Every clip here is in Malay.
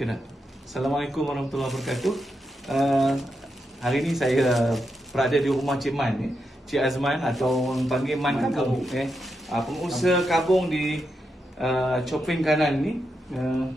Dah. Assalamualaikum warahmatullahi wabarakatuh. Uh, hari ni saya berada di rumah Cik Man ni. Cik Azman atau orang panggil Man Kabung eh. Uh, pengusaha kabung di uh, Chopin kanan ni. Uh,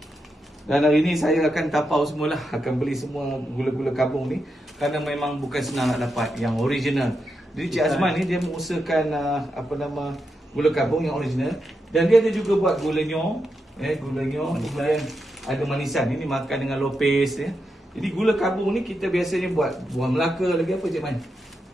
dan hari ni saya akan tapau semualah akan beli semua gula-gula kabung ni kerana memang bukan senang nak dapat yang original. Jadi Cik Azman ni dia mengusahakan uh, apa nama gula kabung yang original dan dia ada juga buat gula nyo, eh gula nyo kemudian ada manisan ini makan dengan lopes ya. Jadi gula kabung ni kita biasanya buat buah Melaka lagi apa Cik Man?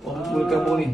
Oh, gula kabung ni.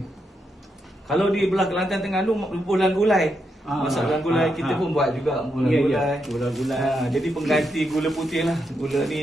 Kalau di belah Kelantan Terengganu bulan gulai. Ah, Masak bulan gulai ah, kita ah. pun buat juga bulan Ya, ya. gulai. Gula gulai. Ha, jadi pengganti gula putih lah. Gula ni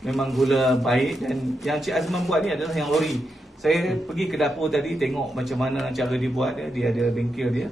memang gula baik dan yang Cik Azman buat ni adalah yang ori. Saya pergi ke dapur tadi tengok macam mana cara dia buat dia. Dia ada bengkel dia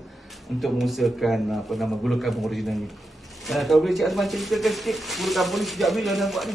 untuk mengusahakan apa nama gula kabung original ni. Uh, kalau boleh Cik Azman ceritakan sikit kabung ni sejak bila dah buat ni?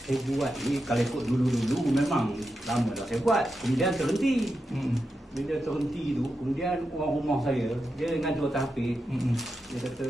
Saya buat ni kalau ikut dulu-dulu memang lama dah saya buat. Kemudian terhenti. Hmm. Bila terhenti tu, kemudian orang rumah saya, dia dengan tu tahfiz, Hmm. dia kata,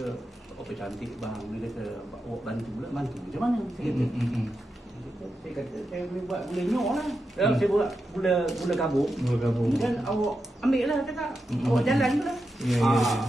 apa cantik bang, dia kata, awak bantu pula, bantu macam mana? Saya kata, Hmm. Hmm. saya kata, saya boleh buat gula nyok lah. Dan Hmm. saya buat gula gula kabung. Gula kabung. Kemudian awak ambil lah cakap, Hmm. awak jalan je lah. Ya, ya, Ah,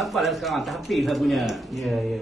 ya. Sampailah sekarang tahfiz saya punya. Ya, ya.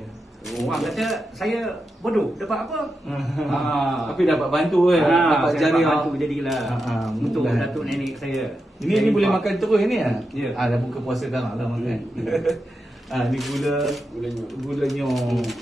Orang kata saya bodoh, dapat apa? Ah. Tapi dapat bantu kan? Ah, dapat jari dapat awak. bantu jadilah Ah, ah, untuk mudah. datuk nenek saya. Ini ni boleh makan terus ni ah. Ya. Ah dah buka puasa dah lah makan. Hmm. ah ni gula Gula nyok. gula nyo.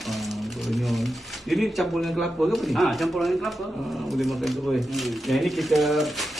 Ah gula nyo. Jadi campur dengan kelapa ke apa ni? Ah, campur dengan kelapa. Ah, boleh makan terus. Hmm. Yang ini kita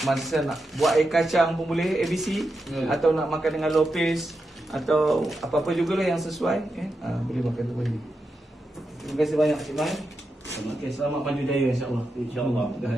masa nak buat air kacang pun boleh ABC Hmm. atau nak makan dengan lopes atau apa-apa jugalah yang sesuai eh. Ah boleh makan terus ni. Terima kasih banyak Cik. Selamat Okey, selamat maju jaya insya-Allah. InsyaAllah. Dah.